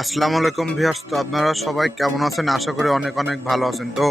আসসালামু আলাইকুম ভিউয়ার্স, তো আপনারা সবাই কেমন আছেন? আশা করি অনেক অনেক ভালো আছেন। তো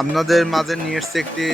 আপনাদের মাঝে নিয়ে এসছে একটি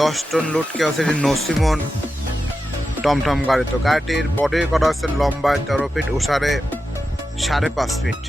দশ টন লুট ক্যাপাসিটি নসিমন টমটম গাড়ি। তো গাড়িটির বডি করা হচ্ছে লম্বায় তেরো ফিট উষারে সাড়ে পাঁচ ফিট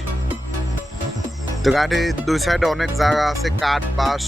তো গাড়ির দুই সাইডে অনেক জায়গা আছে, কাঠ, বাঁশ,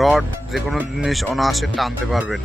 রড যে কোনো জিনিস অনায়াসে টানতে পারবেন।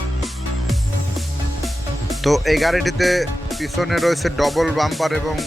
তো এই গাড়িটিতে পিছনে রয়েছে ডবল বাম্পার এবং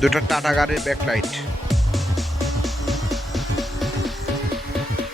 দুটো টাটা গাড়ির ব্যাকলাইট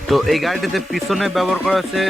তো এই গাড়িটিতে পিছনে ব্যবহার করা হয়েছে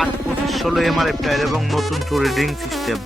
আট পঁচিশ ষোলো এমআরএফ টায়ার এবং নতুন রিডিং সিস্টেম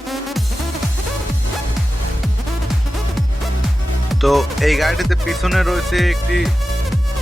তো এই গাড়িটিতে পিছনে রয়েছে একটি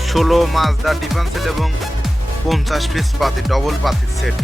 ষোলো মাজদা ডিফেন্সেল এবং পঞ্চাশ পিস পাতি ডবল পাতির সেট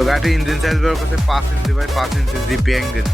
তো গাড়ির ইঞ্জিন সাইজ বের করছে পাঁচ ইঞ্চি বাই পাঁচ ইঞ্চি জিপি ইঞ্জিন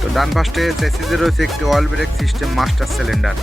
তো ডান পাশে চেসিসে রয়েছে একটি oil brake system master cylinder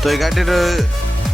তো এই গাড়িটির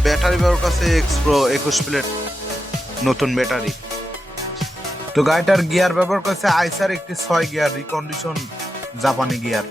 ব্যাটারি ব্যবহার করছে এক্স প্রো একুশ প্লেট নতুন ব্যাটারি তো গাড়িটার গিয়ার ব্যবহার করছে আইসার একটি ছয় গিয়ার রিকন্ডিশন জাপানি গিয়ার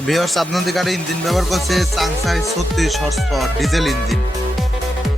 তো ভিউয়ার্স আপনাদের গাড়ি ইঞ্জিন ব্যবহার করছে সাংসাই ছত্রিশ হর্স ডিজেল ইঞ্জিন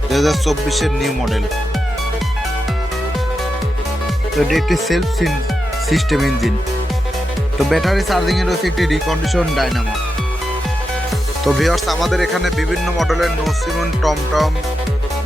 দু হাজার চব্বিশের নিউ মডেল তো এটি একটি সেলফ সিস্টেম ইঞ্জিন। তো ব্যাটারি চার্জিং এ রয়েছে একটি রিকন্ডিশন ডাইনামো তো ভিউয়ার্স আমাদের এখানে বিভিন্ন মডেলের নসিমন, টমটম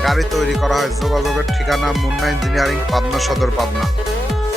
গাড়ি তৈরি করা হয়। যোগাযোগের ঠিকানা মুন্না ইঞ্জিনিয়ারিং, পাবনা সদর, পাবনা।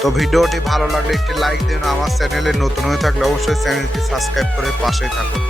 তো ভিডিওটি ভালো লাগলে একটি লাইক দিন আমার চ্যানেলে নতুন হয়ে থাকলে অবশ্যই চ্যানেলটি সাবস্ক্রাইব করে পাশেই থাকুন।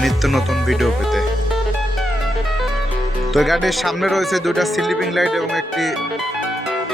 নিত্য নতুন ভিডিও পেতে। তো গাড়ির সামনে রয়েছে দুইটা স্লিপিং লাইট এবং একটি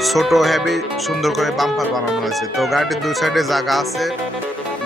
ছোট হেভি সুন্দর করে বাম্পার বানানো হয়েছে। তো গাড়িটির দুই সাইডে জায়গা আছে,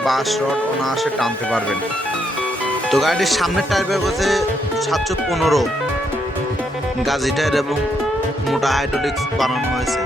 বাস, রড অনায়াসে টানতে পারবেন। তো গাড়িটির সামনের টায়ার করছে সাতশো পনেরো। গাজি টায়ার এবং মোটা হাইড্রোলিক্স বানানো হয়েছে।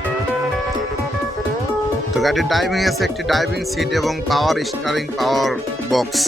তো গাড়ির ড্রাইভিং আছে, একটি ড্রাইভিং সিট এবং পাওয়ার স্টারিং পাওয়ার বক্স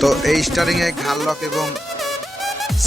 তো এই স্টারিং এ ঘাল লক এবং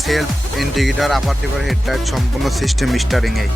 self indicator upper tipper headlight সম্পূর্ণ সিস্টেম স্টারিং এই।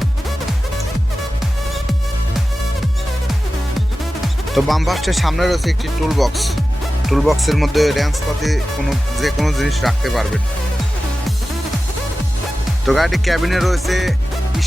তো বাম সামনে রয়েছে একটি টুল বক্স টুল বক্সের মধ্যে র্যান্স পাতি কোনো, যে কোনো জিনিস রাখতে পারবেন। তো গাড়িটি ক্যাবিনে রয়েছে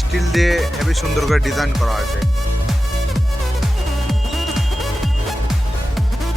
স্টিল দিয়ে হেভি সুন্দর করে ডিজাইন করা হয়েছে।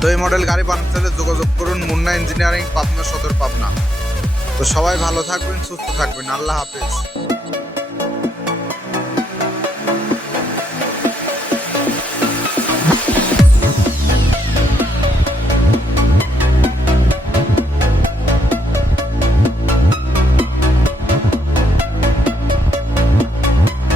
তো এই মডেল গাড়ি বানাতে যোগাযোগ করুন। মুন্না ইঞ্জিনিয়ারিং, পাবনা সদর, পাবনা। তো সবাই ভালো থাকবেন, সুস্থ থাকবেন। আল্লাহ হাফেজ।